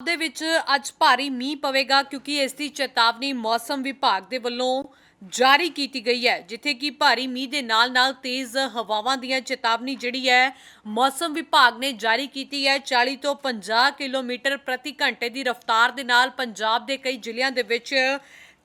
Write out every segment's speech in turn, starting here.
ਦੇ ਵਿੱਚ ਅੱਜ ਭਾਰੀ ਮੀਂਹ ਪਵੇਗਾ ਕਿਉਂਕਿ ਇਸ ਦੀ ਚੇਤਾਵਨੀ ਮੌਸਮ ਵਿਭਾਗ ਦੇ ਵੱਲੋਂ ਜਾਰੀ ਕੀਤੀ ਗਈ ਹੈ, ਜਿੱਥੇ ਕਿ ਭਾਰੀ ਮੀਂਹ ਦੇ ਨਾਲ-ਨਾਲ ਤੇਜ਼ ਹਵਾਵਾਂ ਦੀਆਂ ਚੇਤਾਵਨੀ ਜਿਹੜੀ ਹੈ, ਮੌਸਮ ਵਿਭਾਗ ਨੇ ਜਾਰੀ ਕੀਤੀ ਹੈ। 40 ਤੋਂ 50 ਕਿਲੋਮੀਟਰ ਪ੍ਰਤੀ ਘੰਟੇ ਦੀ ਰਫ਼ਤਾਰ ਦੇ ਨਾਲ ਪੰਜਾਬ ਦੇ ਕਈ ਜ਼ਿਲ੍ਹਿਆਂ ਦੇ ਵਿੱਚ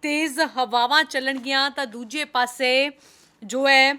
ਤੇਜ਼ ਹਵਾਵਾਂ ਚੱਲਣਗੀਆਂ। ਤਾਂ ਦੂਜੇ ਪਾਸੇ ਜੋ ਹੈ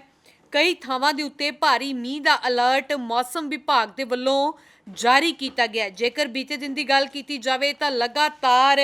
ਕਈ ਥਾਵਾਂ ਦੇ ਉੱਤੇ ਭਾਰੀ ਮੀਂਹ ਦਾ ਅਲਰਟ ਮੌਸਮ ਵਿਭਾਗ ਦੇ ਵੱਲੋਂ ਜਾਰੀ ਕੀਤਾ ਗਿਆ। ਜੇਕਰ ਬੀਤੇ ਦਿਨ ਦੀ ਗੱਲ ਕੀਤੀ ਜਾਵੇ ਤਾਂ ਲਗਾਤਾਰ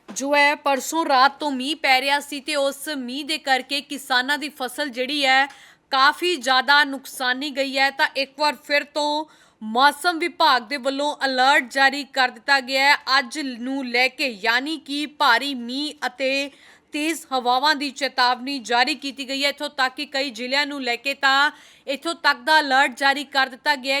ਜੋ ਹੈ ਪਰਸੋਂ ਰਾਤ ਤੋਂ ਮੀਂਹ ਪੈ ਰਿਹਾ ਸੀ ਤੇ ਉਸ ਮੀਂਹ ਦੇ ਕਰਕੇ ਕਿਸਾਨਾਂ ਦੀ ਫਸਲ ਜਿਹੜੀ ਹੈ ਕਾਫੀ ਜ਼ਿਆਦਾ ਨੁਕਸਾਨੀ ਗਈ ਹੈ। ਤਾਂ ਇੱਕ ਵਾਰ ਫਿਰ ਤੋਂ ਮੌਸਮ ਵਿਭਾਗ ਦੇ ਵੱਲੋਂ ਅਲਰਟ ਜਾਰੀ ਕਰ ਦਿੱਤਾ ਗਿਆ ਹੈ। ਅੱਜ ਨੂੰ ਲੈ ਕੇ ਯਾਨੀ ਕਿ ਭਾਰੀ ਮੀਂਹ ਅਤੇ ਤੇਜ਼ ਹਵਾਵਾਂ ਦੀ ਚੇਤਾਵਨੀ ਜਾਰੀ ਕੀਤੀ ਗਈ ਹੈ ਇੱਥੋਂ ਤੱਕ ਕਿ ਕਈ ਜ਼ਿਲ੍ਹਿਆਂ ਨੂੰ ਲੈ ਕੇ ਤਾਂ ਇੱਥੋਂ ਤੱਕ ਦਾ ਅਲਰਟ ਜਾਰੀ ਕਰ ਦਿੱਤਾ ਗਿਆ ਹੈ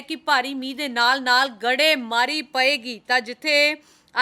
ਕਿ ਭਾਰੀ ਮੀਂਹ ਦੇ ਨਾਲ-ਨਾਲ ਗੜੇ ਮਾਰੀ ਪਏਗੀ। ਤਾਂ ਜਿੱਥੇ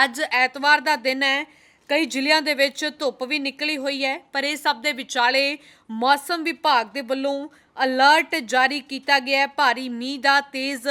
ਅੱਜ ਐਤਵਾਰ ਦਾ ਦਿਨ ਹੈ, ਕਈ ਜ਼ਿਲ੍ਹਿਆਂ ਦੇ ਵਿੱਚ ਧੁੱਪ ਵੀ ਨਿਕਲੀ ਹੋਈ ਹੈ, ਪਰ ਇਹ ਸਭ ਦੇ ਵਿਚਾਲੇ ਮੌਸਮ ਵਿਭਾਗ ਦੇ ਵੱਲੋਂ ਅਲਰਟ ਜਾਰੀ ਕੀਤਾ ਗਿਆ ਹੈ। ਭਾਰੀ ਮੀਂਹ ਦਾ ਤੇਜ਼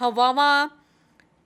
ਹਵਾਵਾਂ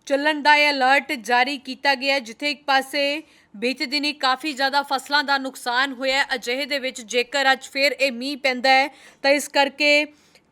ਚੱਲਣ ਦਾ ਇਹ ਅਲਰਟ ਜਾਰੀ ਕੀਤਾ ਗਿਆ ਜਿੱਥੇ ਇੱਕ ਪਾਸੇ ਬੀਤੇ ਦਿਨੀ ਕਾਫੀ ਜ਼ਿਆਦਾ ਫਸਲਾਂ ਦਾ ਨੁਕਸਾਨ ਹੋਇਆ ਅਜਿਹੇ ਦੇ ਵਿੱਚ ਜੇਕਰ ਅੱਜ ਫੇਰ ਇਹ ਮੀਂਹ ਪੈਂਦਾ ਹੈ, ਤਾਂ ਇਸ ਕਰਕੇ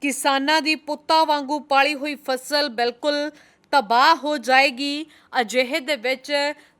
ਕਿਸਾਨਾਂ ਦੀ ਪੁੱਤਾਂ ਵਾਂਗੂ ਪਾਲੀ ਹੋਈ ਫਸਲ ਬਿਲਕੁਲ ਤਬਾਹ ਹੋ ਜਾਏਗੀ। ਅਜਿਹੇ ਦੇ ਵਿੱਚ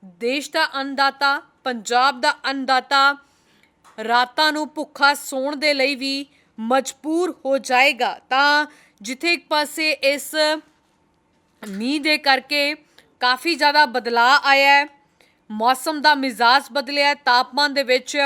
ਦੇਸ਼ ਦਾ ਅੰਨਦਾਤਾ, ਪੰਜਾਬ ਦਾ ਅੰਨਦਾਤਾ ਰਾਤਾਂ ਨੂੰ ਭੁੱਖਾ ਸੌਣ ਦੇ ਲਈ ਵੀ ਮਜਬੂਰ ਹੋ ਜਾਏਗਾ। ਤਾਂ ਜਿੱਥੇ ਇੱਕ ਪਾਸੇ ਇਸ ਮੀਂਹ ਦੇ ਕਰਕੇ ਕਾਫੀ ਜ਼ਿਆਦਾ ਬਦਲਾਅ ਆਇਆ ਹੈ। ਮੌਸਮ ਦਾ ਮਿਜ਼ਾਜ ਬਦਲਿਆ ਹੈ। ਤਾਪਮਾਨ ਦੇ ਵਿੱਚ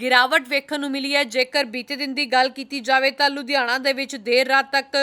ਗਿਰਾਵਟ ਵੇਖਣ ਨੂੰ ਮਿਲੀ ਹੈ। ਜੇਕਰ ਬੀਤੇ ਦਿਨ ਦੀ ਗੱਲ ਕੀਤੀ ਜਾਵੇ ਤਾਂ ਲੁਧਿਆਣਾ ਦੇ ਵਿੱਚ ਦੇਰ ਰਾਤ ਤੱਕ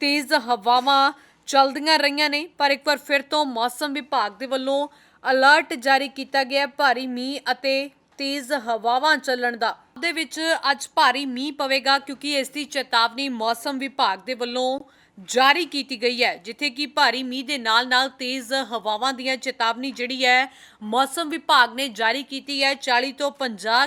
ਤੇਜ਼ ਹਵਾਵਾਂ ਚੱਲਦੀਆਂ ਰਹੀਆਂ ਨੇ। ਪਰ ਇੱਕ ਵਾਰ ਫਿਰ ਤੋਂ ਮੌਸਮ ਵਿਭਾਗ ਦੇ ਵੱਲੋਂ ਅਲਰਟ ਜਾਰੀ ਕੀਤਾ ਗਿਆ ਭਾਰੀ ਮੀਂਹ ਅਤੇ ਤੇਜ਼ ਹਵਾਵਾਂ ਚੱਲਣ ਦਾ। ਦੇ ਵਿੱਚ ਅੱਜ ਭਾਰੀ ਮੀਂਹ ਪਵੇਗਾ ਕਿਉਂਕਿ ਇਸ ਦੀ ਚੇਤਾਵਨੀ ਮੌਸਮ ਵਿਭਾਗ ਦੇ ਵੱਲੋਂ ਜਾਰੀ ਕੀਤੀ ਗਈ ਹੈ, ਜਿੱਥੇ ਕਿ ਭਾਰੀ ਮੀਂਹ ਦੇ ਨਾਲ-ਨਾਲ ਤੇਜ਼ ਹਵਾਵਾਂ ਦੀਆਂ ਚੇਤਾਵਨੀ ਜਿਹੜੀ ਹੈ, ਮੌਸਮ ਵਿਭਾਗ ਨੇ ਜਾਰੀ ਕੀਤੀ ਹੈ। 40 ਤੋਂ 50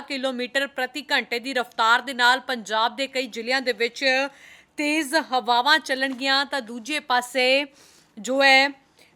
ਕਿਲੋਮੀਟਰ ਪ੍ਰਤੀ ਘੰਟੇ ਦੀ ਰਫ਼ਤਾਰ ਦੇ ਨਾਲ ਪੰਜਾਬ ਦੇ ਕਈ ਜ਼ਿਲ੍ਹਿਆਂ ਦੇ ਵਿੱਚ ਤੇਜ਼ ਹਵਾਵਾਂ ਚੱਲਣਗੀਆਂ। ਤਾਂ ਦੂਜੇ ਪਾਸੇ ਜੋ ਹੈ,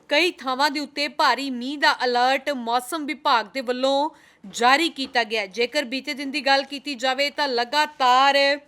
ਕਈ ਥਾਵਾਂ ਦੇ ਉੱਤੇ ਭਾਰੀ ਮੀਂਹ ਦਾ ਅਲਰਟ ਮੌਸਮ ਵਿਭਾਗ ਦੇ ਵੱਲੋਂ ਜਾਰੀ ਕੀਤਾ ਗਿਆ। ਜੇਕਰ ਬੀਤੇ ਦਿਨ ਦੀ ਗੱਲ ਕੀਤੀ ਜਾਵੇ ਤਾਂ ਲਗਾਤਾਰ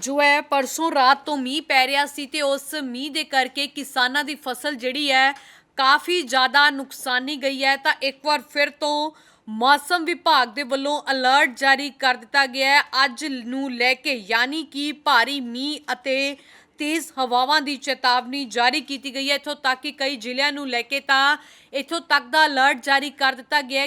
ਜੋ ਹੈ ਪਰਸੋਂ ਰਾਤ ਤੋਂ ਮੀਂਹ ਪੈ ਰਿਹਾ ਸੀ ਤੇ ਉਸ ਮੀਂਹ ਦੇ ਕਰਕੇ ਕਿਸਾਨਾਂ ਦੀ ਫਸਲ ਜਿਹੜੀ ਹੈ ਕਾਫੀ ਜ਼ਿਆਦਾ ਨੁਕਸਾਨੀ ਗਈ ਹੈ। ਤਾਂ ਇੱਕ ਵਾਰ ਫਿਰ ਤੋਂ ਮੌਸਮ ਵਿਭਾਗ ਦੇ ਵੱਲੋਂ ਅਲਰਟ ਜਾਰੀ ਕਰ ਦਿੱਤਾ ਗਿਆ ਹੈ। ਅੱਜ ਨੂੰ ਲੈ ਕੇ ਯਾਨੀ ਕਿ ਭਾਰੀ ਮੀਂਹ ਅਤੇ ਤੇਜ਼ ਹਵਾਵਾਂ ਦੀ ਚੇਤਾਵਨੀ ਜਾਰੀ ਕੀਤੀ ਗਈ ਹੈ। ਇੱਥੋਂ ਤੱਕ ਕਿ ਕਈ ਜ਼ਿਲ੍ਹਿਆਂ ਨੂੰ ਲੈ ਕੇ ਤਾਂ ਇੱਥੋਂ ਤੱਕ ਦਾ ਅਲਰਟ ਜਾਰੀ ਕਰ ਦਿੱਤਾ ਗਿਆ ਹੈ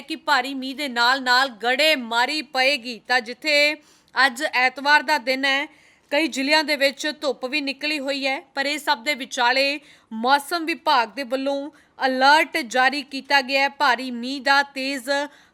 ਕਿ ਭਾਰੀ ਮੀਂਹ ਦੇ ਨਾਲ-ਨਾਲ ਗੜੇ ਮਾਰੀ ਪਏਗੀ। ਤਾਂ ਜਿੱਥੇ ਅੱਜ ਐਤਵਾਰ ਦਾ ਦਿਨ ਹੈ ਕਈ ਜ਼ਿਲ੍ਹਿਆਂ ਦੇ ਵਿੱਚ ਧੁੱਪ ਵੀ ਨਿਕਲੀ ਹੋਈ ਹੈ, ਪਰ ਇਹ ਸਭ ਦੇ ਵਿਚਾਲੇ ਮੌਸਮ ਵਿਭਾਗ ਦੇ ਵੱਲੋਂ ਅਲਰਟ ਜਾਰੀ ਕੀਤਾ ਗਿਆ ਹੈ। ਭਾਰੀ ਮੀਂਹ ਦਾ ਤੇਜ਼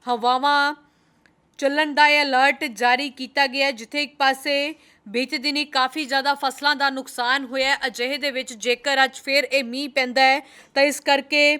ਹਵਾਵਾਂ ਚੱਲਣ ਦਾ ਇਹ ਅਲਰਟ ਜਾਰੀ ਕੀਤਾ ਗਿਆ ਜਿੱਥੇ ਇੱਕ ਪਾਸੇ ਬੀਤੇ ਦਿਨੀ ਕਾਫੀ ਜ਼ਿਆਦਾ ਫਸਲਾਂ ਦਾ ਨੁਕਸਾਨ ਹੋਇਆ ਅਜਿਹੇ ਦੇ ਵਿੱਚ ਜੇਕਰ ਅੱਜ ਫੇਰ ਇਹ ਮੀਂਹ ਪੈਂਦਾ ਹੈ, ਤਾਂ ਇਸ ਕਰਕੇ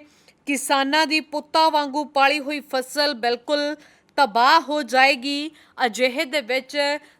ਕਿਸਾਨਾਂ ਦੀ ਪੁੱਤਾਂ ਵਾਂਗੂ ਪਾਲੀ ਹੋਈ ਫਸਲ ਬਿਲਕੁਲ ਤਬਾਹ ਹੋ ਜਾਏਗੀ। ਅਜਿਹੇ ਦੇ ਵਿੱਚ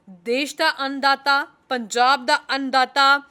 ਦੇਸ਼ ਦਾ ਅੰਨਦਾਤਾ ਪੰਜਾਬ ਦਾ ਅੰਨਦਾਤਾ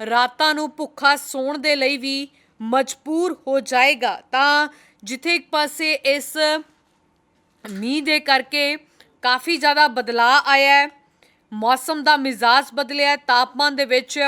ਰਾਤਾਂ ਨੂੰ ਭੁੱਖਾ ਸੌਣ ਦੇ ਲਈ ਵੀ ਮਜਬੂਰ ਹੋ ਜਾਏਗਾ। ਤਾਂ ਜਿੱਥੇ ਇੱਕ ਪਾਸੇ ਇਸ ਮੀਂਹ ਦੇ ਕਰਕੇ ਕਾਫੀ ਜ਼ਿਆਦਾ ਬਦਲਾਅ ਆਇਆ ਹੈ, ਮੌਸਮ ਦਾ ਮਿਜ਼ਾਜ ਬਦਲਿਆ ਤਾਪਮਾਨ ਦੇ ਵਿੱਚ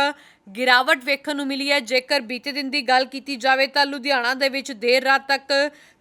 ਗਿਰਾਵਟ ਵੇਖਣ ਨੂੰ ਮਿਲੀ ਹੈ। ਜੇਕਰ ਬੀਤੇ ਦਿਨ ਦੀ ਗੱਲ ਕੀਤੀ ਜਾਵੇ ਤਾਂ ਲੁਧਿਆਣਾ ਦੇ ਵਿੱਚ ਦੇਰ ਰਾਤ ਤੱਕ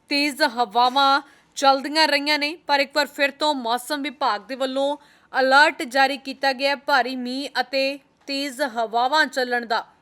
ਤੇਜ਼ ਹਵਾਵਾਂ ਚੱਲਦੀਆਂ ਰਹੀਆਂ ਨੇ, ਪਰ ਇੱਕ ਵਾਰ ਫਿਰ ਤੋਂ ਮੌਸਮ ਵਿਭਾਗ ਦੇ ਵੱਲੋਂ ਅਲਰਟ ਜਾਰੀ ਕੀਤਾ ਗਿਆ ਭਾਰੀ ਮੀਂਹ ਅਤੇ ਤੇਜ਼ ਹਵਾਵਾਂ ਚੱਲਣ ਦਾ।